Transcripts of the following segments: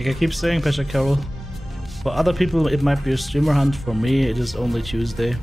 Like I keep saying, Pesha Carol, for other people it might be a streamer hunt, for me it is only Tuesday.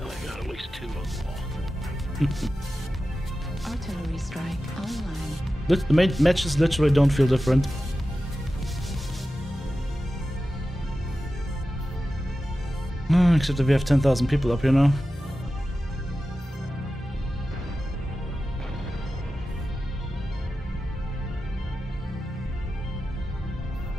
I got at least two on the wall. Artillery strike online. The ma- matches literally don't feel different. Hmm, except that we have 10,000 people up here now.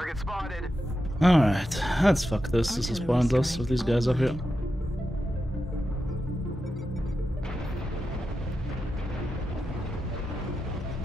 Target spotted. Alright, let's fuck this. This is pointless strike with these guys up here.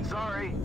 Sorry.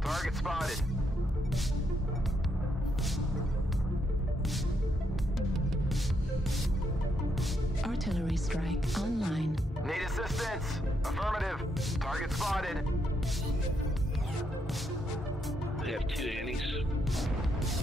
Target spotted. Artillery strike online. Need assistance. Affirmative. Target spotted. They have two Annies.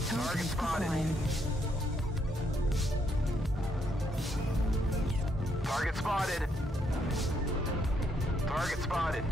Target spotted. Target spotted. Target spotted.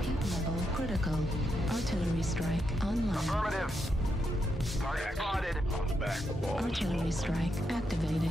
Heat level critical. Artillery strike online. Affirmative. Target spotted. On the back wall. Artillery strike activated.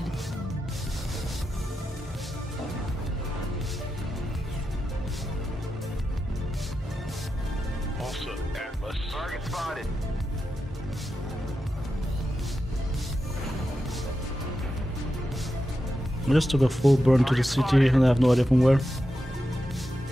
I just took a full burn to the city and I have no idea from where.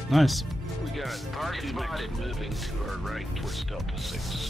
Nice. We got Target two mechs spotted. moving to our right towards Delta 6.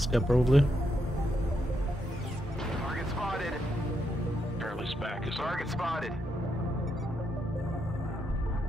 This guy probably. Target spotted. Apparently SPAC is. Target spotted.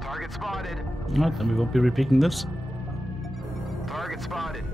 Target spotted. Alright, then we won't be repeating this. Target spotted.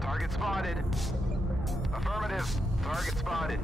Target spotted. Affirmative. Target spotted.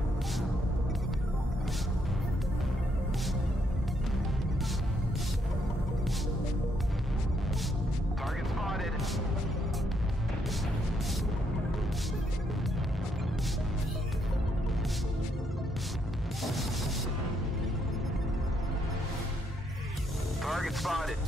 Target.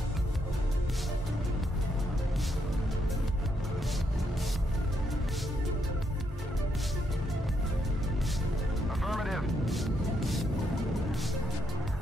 Affirmative.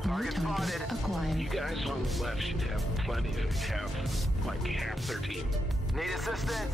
Target spotted. target acquired. You guys on the left should have plenty of have like half their team. Need assistance.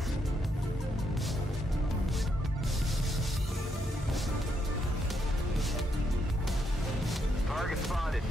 Target spotted.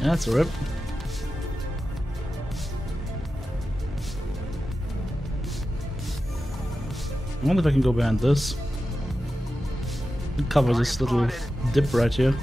That's a rip. I wonder if I can go behind this. Cover this little dip right here.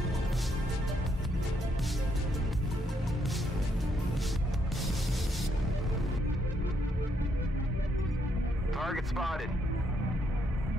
Target spotted.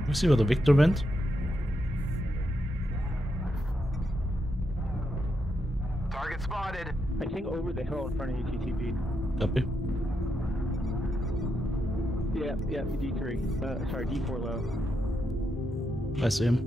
Let me see where the Victor went. Target spotted. I think over the hill in front of you, TTB. Copy. Yeah, yeah, D3. Uh, sorry, D4 low. I see him.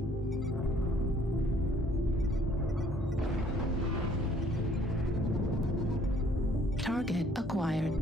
Target acquired.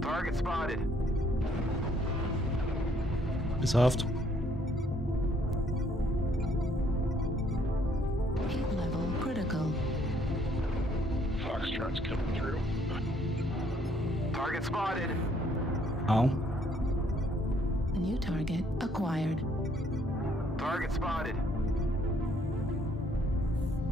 Target spotted. He's halved. Heat level critical. Foxtrot's coming through. Target spotted. Oh. Ow. New target acquired. Target spotted.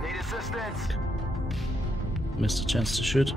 Need assistance. Missed a chance to shoot.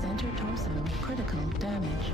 Center torso critical damage.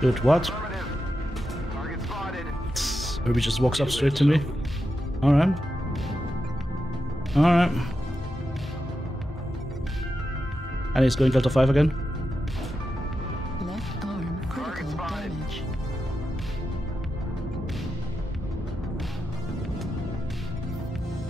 Dude, what? Affirmative. Target spotted. Herbie just walks up straight to me. Alright. Alright. And he's going Delta 5 again. Left arm critical spotted. damage.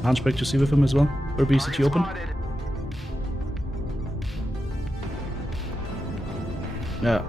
Handbrake to see with him as well. Ruby is Target you open? Yeah.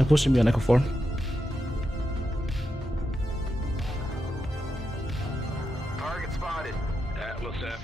They're pushing me on Echo 4. Target spotted. Atlas F.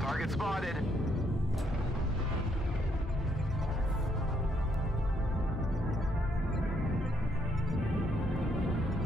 Target spotted.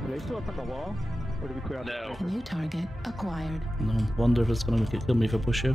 Are they still up on the wall? Or did we clear out No. New target acquired. No wonder if it's gonna kill me if I push you.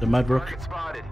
They might work. Target spotted.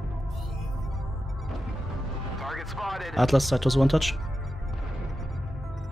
Target spotted. Atlas side was one touch.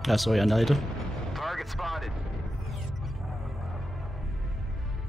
Yeah, sorry, Annihilator. Target spotted.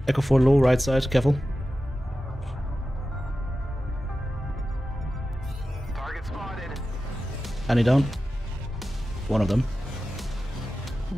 Echo 4 low, right side, careful. Target spotted. Annie down. One of them.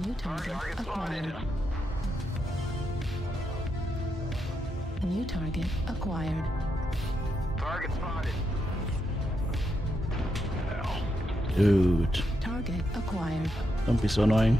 New target Target acquired. New target acquired. Target spotted. Ow. Dude, Target acquired. don't be so annoying.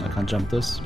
I can't jump this.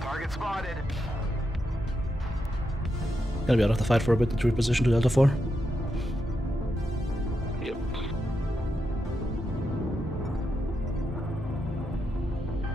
Target spotted. Gonna be out of the fight for a bit to reposition to Delta 4. Yep.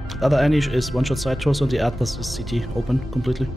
The other Anish is one shot side torso, the Atlas is CT open completely.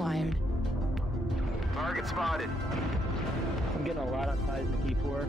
Target acquired. Target spotted. I'm getting a lot on seismic E4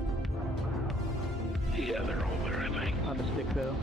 Yeah, they're all there, I think. on the stick though.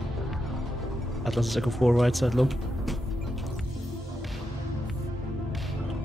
Atlas is Echo 4 right side low.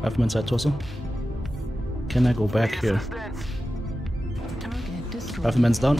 Rifleman side torso. Can I go back here? assistance. Target destroyed. Rifleman's down.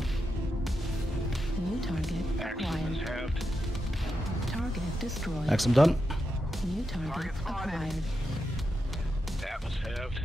New target Action is acquired. Target destroyed. Axum done. New target Target acquired. Atlas halved.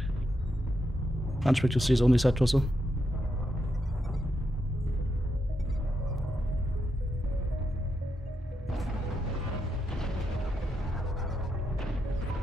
Handbrake to see his only side torso.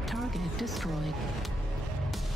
Target destroyed.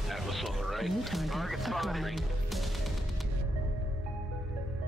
Atlas on the right. New target Target spotted. acquired.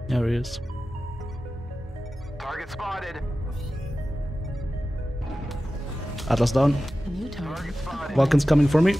There he is. Target spotted. Atlas down. New target Target spotted. acquired. Vulcan's coming for me.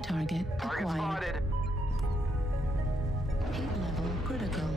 New target Target acquired. spotted. Heat level critical.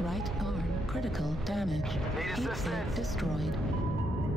Right arm critical damage. Need Heat sink assistance. destroyed.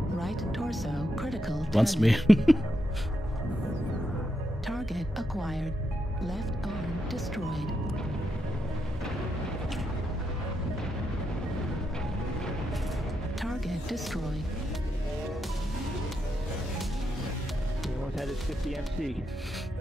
Right torso critical Wants damage. me. Target acquired. Left arm destroyed. Target destroyed. He almost had his 50 MC.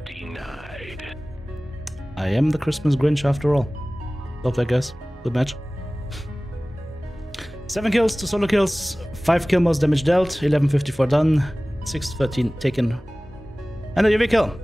Denied. I am the Christmas Grinch after all. Love that, guys. Good match. 7 kills, 2 solo kills, 5 kill most damage dealt, 1154 done, 613 taken, and a UAV kill.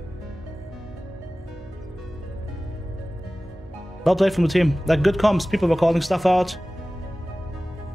Well played from the team. Like good comms, people were calling stuff out.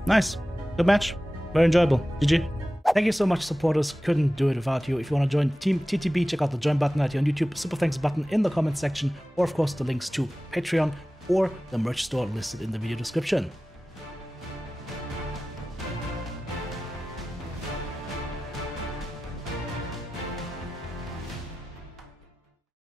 Nice. Good match. Very enjoyable. GG. Thank you so much, supporters. Couldn't do it without you. If you want to join Team TTB, check out the join button right here on YouTube, super thanks button in the comment section, or of course the links to Patreon or the merch store listed in the video description.